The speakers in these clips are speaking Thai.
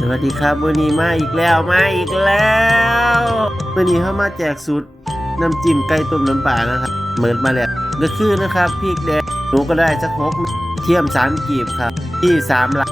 สวัสดีครับวันนี้มาอีกแล้วมาอีกแล้ววันนี้เขามาแจกสูตรน้ำจิ้มไก่ต้มน้ำปลานะครับเหมือนมาแล้วก็คือนะครับพริกแดงหนูก็ได้สักหกเทียมสามกีบครับ ที่สามหลัก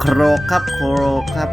โครกครับโครกครับ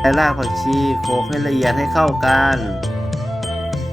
และรากผักชีโขลกให้ละเอียดให้เข้ากัน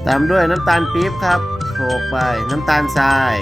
ตามด้วยน้ำตาลปี๊บครับโขลกไปน้ำตาลทราย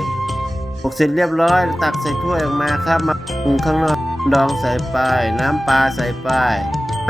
โขกเสร็จเรียบร้อย ตักใส่ถ้วยออกมาครับมาปรุงข้างนอกดองใส่ไป น้ำปลาใส่ไป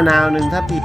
มะนาวหนึ่งทัพพี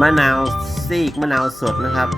มะนาวซีกมะนาวสดนะครับ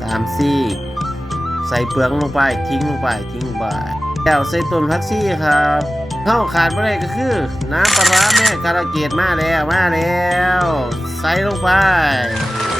สามซีก ใส่เปลือกลงไปทิ้งลงไปทิ้งลงไปแก้วใส่ต้นพักซี่ครับเข้าขาดไม่ได้ก็คือ น้ำปลาร้าแม่การะเกดมาแล้วมาแล้ว ใส่ลงไป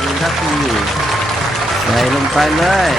หนึ่งทัพพีใส่ลงไปเลย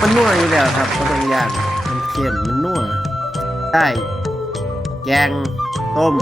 มันนัวอยู่แล้วครับก็ต้องยางมันเค็มมันนัวได้แกงต้ม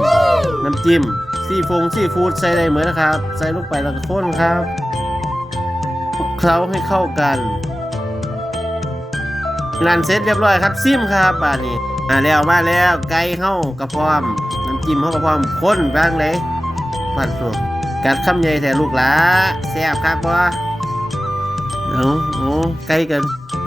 น้ำจิ้ม ซีฟงซีฟูดใส่ได้เหมือนนะครับ ใส่ลงไปแล้วก็ข้นครับคลุกเคล้าให้เข้ากันนันเสร็จเรียบร้อยครับซิมครับบานนี้มาแล้วมาแล้วไก่เข้ากระพร้อมน้ำจิ้มเข้ากระพร้อมข้นบ้างเลยผัดสุกกัดคำใหญ่แถลูกหลาแซ่บครับบ่เอาโอ้ไก่กัน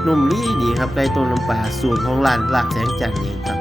นุ่มดีดีครับไก่ต้มน้ำปลาสูตรของร้านหลักแสงจันทร์เองครับ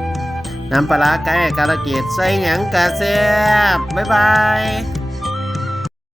น้ำปลาไก่การะเกดใส่หยังกะแซ่บบ๊ายบาย